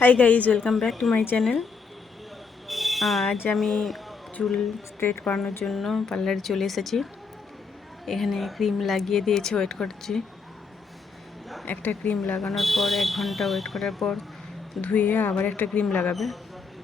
Hi guys welcome back to my channel আজ আমি চুল স্ট্রেট করানোর জন্য পার্লারে চলে এসেছি। এখানে ক্রিম লাগিয়ে দিয়েছে ওয়েট করছি। একটা ক্রিম লাগানোর পর, এক ঘণ্টা ওয়েট করার পর ধুয়ে আবার একটা ক্রিম লাগাবে।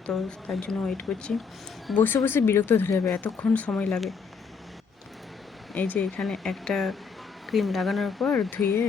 তো তার জন্য ওয়েট করছি। বসে বসে বিরক্ত ধরে যাবে, এতক্ষণ সময় লাগে। এই যে এখানে একটা ক্রিম লাগানোর পর ধুয়ে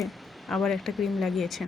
আবার একটা ক্রিম লাগিয়েছে।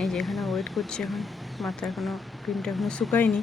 এই যে এখানে ওয়েট করছি এখন। মাথা এখনও ক্রিমটা এখনও শুকায়নি।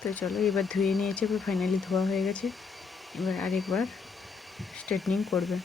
তো চলো এবার ধুয়ে নিয়েছে এবার ফাইনালি ধোয়া হয়ে গেছে। এবার আরেকবার স্ট্রেটনিং করবে।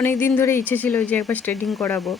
অনেক দিন ধরে ইচ্ছে ছিল যে একবার স্ট্রেটিং করাবো।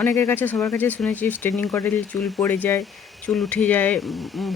অনেকের কাছে, সবার কাছে শুনেছি স্ট্রেটিং করালে চুল পড়ে যায়, চুল উঠে যায়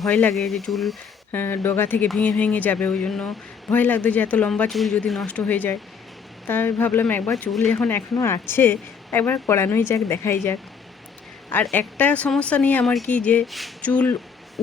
ভয় লাগে যে চুল ডগা থেকে ভেঙে ভেঙে যাবে ওই জন্য ভয় লাগতো যে এত লম্বা চুল যদি নষ্ট হয়ে যায়। তাই ভাবলাম একবার চুল যখন এখনও আছে একবার করানোই যাক দেখাই যাক। আর একটা সমস্যা নেই আমার কি যে চুল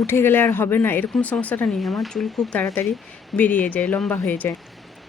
উঠে গেলে আর হবে না এরকম সমস্যাটা নেই আমার চুল খুব তাড়াতাড়ি বেরিয়ে যায় লম্বা হয়ে যায়।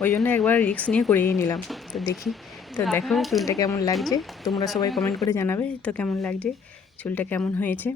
ওই জন্য একবার রিস্ক নিয়ে করিয়ে নিলাম। তো দেখি তো দেখো চুলটা কেমন লাগছে? তোমরা সবাই কমেন্ট করে জানাবে তো কেমন লাগছে? চুলটা কেমন হয়েছে?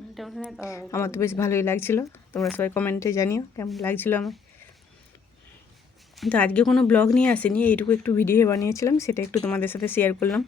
আমার তো বেশ ভালোই লাগছিল। তোমরা সবাই কমেন্টে জানিও কেমন লাগছিল আমার। তো আজকে কোনো ব্লগ নিয়ে আসিনি এইটুকু একটু ভিডিও বানিয়েছিলাম সেটা একটু তোমাদের সাথে শেয়ার করলাম।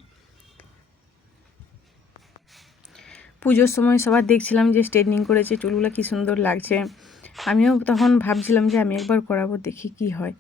পুজোর সময় সবার দেখছিলাম যে স্ট্রেটনিং করেছে চুলগুলো কি সুন্দর লাগছে। আমিও তখন ভাবছিলাম যে আমি একবার করাবো দেখি কি হয়।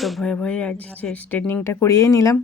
তো ভয়ে ভয়ে আজ স্ট্রেটনিংটা করিয়ে নিলাম।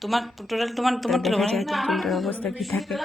তোমার টোটাল তোমার তোমার চুলটার অবস্থা কি থাকে।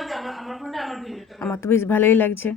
আমার তো বেশ ভালোই লাগছে।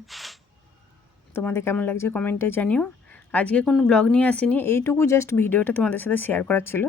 তোমাদের কেমন লাগছে কমেন্টে জানিও। আজকে কোনো ব্লগ নিয়ে আসিনি এইটুকু জাস্ট ভিডিওটা তোমাদের সাথে শেয়ার করার ছিল।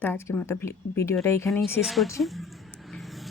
তো আজকের মতো ভি- ভিডিওটা এখানেই শেষ করছি।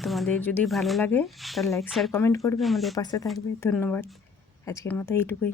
তোমাদের যদি ভালো লাগে তাহলে লাইক শেয়ার কমেন্ট করবে আমাদের পাশে থাকবে। ধন্যবাদ। আজকের মতো এইটুকুই।